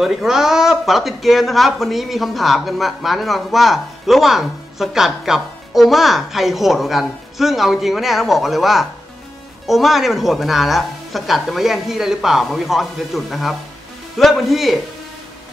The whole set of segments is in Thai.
สวัสดีครับปาราติดเกมนะครับ วันนี้มีคำถามกันมามาแน่นอนครับว่า ระหว่างสกัดกับโอมาใครโหดกว่ากัน ซึ่งเอาจริงๆว่าเนี่ยต้องบอกกันเลยว่า โอมาเนี่ยมันโหดมานานแล้ว สกัดจะมาแย่งที่ได้หรือเปล่า มาวิเคราะห์ทีละจุดนะครับ เริ่มกันที่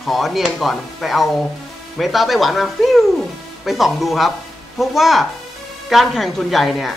ขอเนียนก่อนไปเอาเมตาไต้หวันมาฟิวไปส่องดูครับ พบว่าการแข่งส่วนใหญ่เนี่ย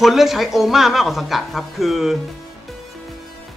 คนเลือกใช้โอมามากกว่าสกัดครับ คือ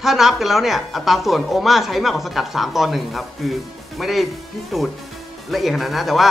ถ้านับกันแล้วเนี่ยอัตราส่วนโอมาใช้มากกว่าสกัด 3ต่อ1ครับ คือไม่ได้พิสูจน์ละเอียดขนาดนั้นนะแต่ว่า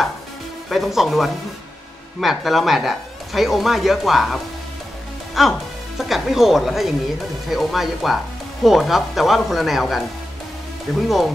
ไปตรงส่องดูว่าแมตช์แต่ละแมตช์อะใช้โอมาเยอะกว่าครับอ้าวสกัดไม่โหดเหรอถ้าอย่างนี้ถ้าถึงใช้โอมาเยอะกว่าโหดครับ แต่ว่าเป็นคนละแนวกันเดี๋ยวเพิ่งงง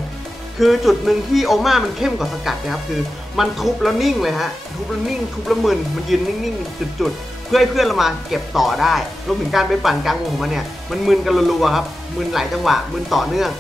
คือจุดหนึ่งที่โอมามันเข้มกว่าสกัดนะครับคือมันทุบแล้วนิ่งเลยฮะทุบแล้วนิ่งทุบแล้วมึนมันยืนนิ่งๆจุดๆเพื่อให้เพื่อนเรามาเก็บต่อได้รวมถึงการไปปั่นกลางวงของมันเนี่ยมันมึนกันรัวๆครับมึนหลายจังหวะมึนต่อเนื่อง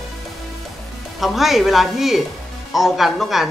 ทำให้เวลาที่เอากันต้องการ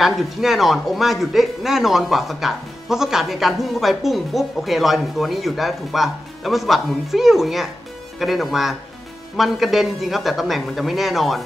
การหยุดที่แน่นอนโอมาหยุดได้แน่นอนกว่าสกัด เพราะสกัดเนี่ยการพุ่งเข้าไปปุ้งปุ๊บโอเคลอยถึงตัวนี้หยุดได้ถูกป่ะแล้วมันสะบัดหมุนฟิวอย่างเงี้ยกระเด็นออกมา มันกระเด็นจริงครับแต่ตำแหน่งมันจะไม่แน่นอน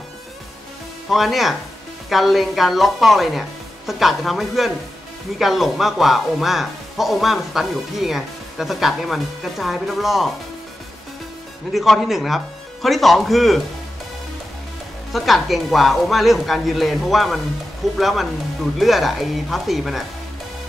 เพราะงั้นเนี่ยการเลงการล็อกเป้าอะไรเนี่ยสกัดจะทำให้เพื่อนมีการหลงมากกว่าโอมาเพราะโอมามันสตันอยู่กับที่ไงแต่สกัดเนี่ยมันกระจายไปรอบๆนี่คือข้อที่หนึ่งนะครับข้อที่สองคือ สกัดเก่งกว่าโอมาเรื่องของการยืนเลน เพราะว่ามันทุบแล้วมันดูดเลือดอะไอพาสซีมันอะ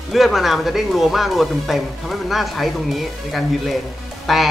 เลือดมานามันจะเด้งรัวมากรัวเต็มๆทำให้มันน่าใช้ตรงนี้ในการยืนเลน แต่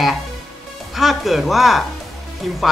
ถ้าเกิดว่าทีมไฟ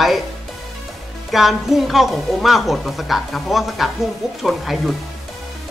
การพุ่งเข้าของโอมาโหดกว่าสกัดครับ เพราะว่าสกัดพุ่งปุ๊บชนใครหยุด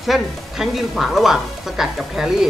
เช่นแทงยืนขวางระหว่างสกัดกับแครี่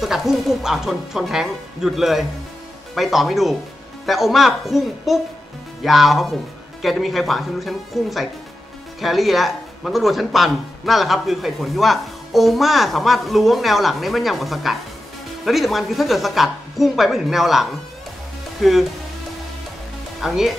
สกัดพุ่งปุ๊บอะชนชนแทงหยุดเลย ไปต่อไม่ถูแต่โอมาพุ่งปุ๊บยาวครับผม แกจะมีใครขวางฉันรู้ฉันพุ่งใส่แครี่แล้วมันต้องโดนฉันปั่นนั่นแหละครับ คือเหตุผลที่ว่าโอมาสามารถล้วงแนวหลังได้แม่นยำกว่าสกัด และที่สำคัญคือถ้าเกิดสกัดพุ่งไปไม่ถึงแนวหลัง คือเอางี้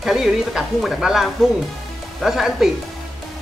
แครี่อยู่นี่สกัดพุ่งมาจากด้านล่างปุ้ง แล้วใช้อันติ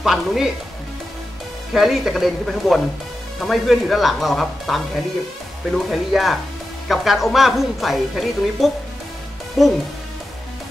ปันตรงนี้ แครี่จะกระเด็นขึ้นไปข้างบนทำให้เพื่อนอยู่ด้านหลังเราครับ ตามแครี่ไปรู้แครี่ยาก กับการโอมาพุ่งใส่แครี่ตรงนี้ปุ๊บปุ้ง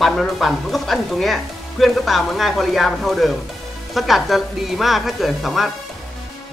ปั่นมันมันปั่นมันก็สตันอยู่ตรงเนี้ยเพื่อนก็ตามมาง่ายพราะระยะมันเท่าเดิม สกัดจะดีมากถ้าเกิดสามารถ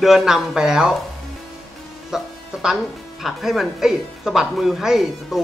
เดินนำไปแล้วสสตันผลักให้มัน เอ้ยสะบัดมือให้ศัตรู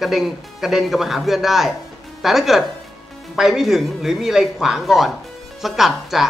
กระเด็นกระเด็นกับมาหาเพื่อนได้ แต่ถ้าเกิด ไปไม่ถึงหรือมีอะไรขวางก่อน สกัดจะ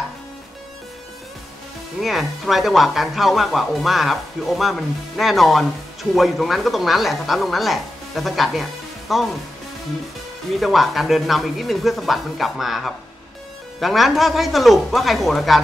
เนี่ยทำลายจังหวะการเข้ามากกว่าโอมาครับ คือโอมามันแน่นอนชัวร์อยู่ตรงนั้นก็ตรงนั้นแหละสตันตรงนั้นแหละ แต่สกัดเนี่ยต้องมีจังหวะการเดินนำอีกนิดนึงเพื่อสะบัดมันกลับมาครับ ดังนั้นถ้าให้สรุปว่าใครโหดกว่ากัน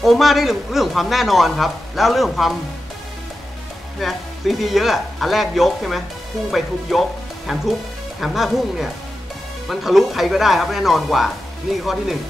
โอมาได้เรื่องเรื่องความแน่นอนครับ แล้วเรื่องความเนี่ยซีซีเยอะอะอันแรกยกใช่ไหมพุ่งไปทุบยกแถมทุบแถมถ้าพุ่งเนี่ย มันทะลุใครก็ได้ครับแน่นอนกว่า นี่ข้อที่หนึ่ง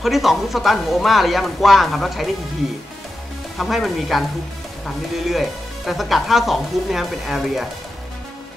ข้อที่สองทุบสตันของโอมาระยะมันกว้างครับแล้วใช้ได้ทีๆทำให้มันมีการทุบสตันได้เรื่อยๆ แต่สกัดท่าสองทุบเนี่ยครับเป็นแอเรีย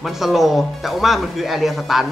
มันสโลแต่โอมามันคือแอเรียสตัน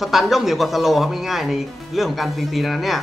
สตันย่อมเหนือกว่าสโลครับง่ายๆในเรื่องของการซีซีดังนั้นเนี่ย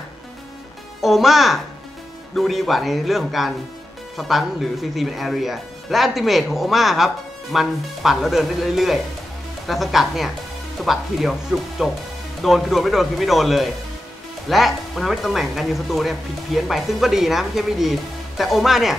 โอมาดูดีกว่าในเรื่องของการสตันหรือซีซีเป็นแอเรียและอันติเมทของโอมาครับ มันปั่นแล้วเดินได้เรื่อยๆ แต่สกัดเนี่ย สะบัดทีเดียวจุกจบ โดนคือโดนไม่โดนคือไม่โดนเลย และมันทำให้ตำแหน่งการยิงศัตรูเนี่ยผิดเพี้ยนไปซึ่งก็ดีนะไม่ใช่ไม่ดี แต่โอมาเนี่ย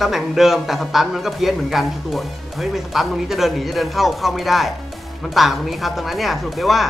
ตำแหน่งเดิมแต่สตันมันก็เพี้ยนเหมือนกันศัตรูเฮ้ยไม่สตันตรงนี้จะเดินหนีจะเดินเข้าเข้าไม่ได้ มันต่างตรงนี้ครับดังนั้นเนี่ยสรุปได้ว่า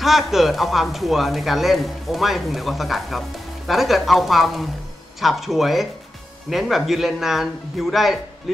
ถ้าเกิดเอาความชัวร์ในการเล่นโอมาคงเหนือกว่าสกัดครับ แต่ถ้าเกิดเอาความฉับฉวย เน้นแบบยืนเลนนานฮิวได้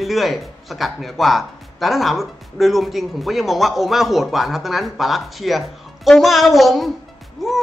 เรื่อยๆ สกัดเหนือกว่า แต่ถ้าถามโดยรวมจริงผมก็ยังมองว่าโอมาโหดกว่านะครับดังนั้นปารักเชียร์โอมาครับผมวู้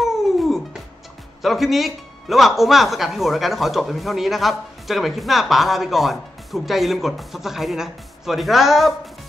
สำหรับคลิปนี้ระหว่างโอมาสกัดให้โหดแล้วกันขอจบแต่เพียงเท่านี้นะครับเจอกันใหม่คลิปหน้าป๋าลาไปก่อน ถูกใจอย่าลืมกด subscribe ด้วยนะ สวัสดีครับ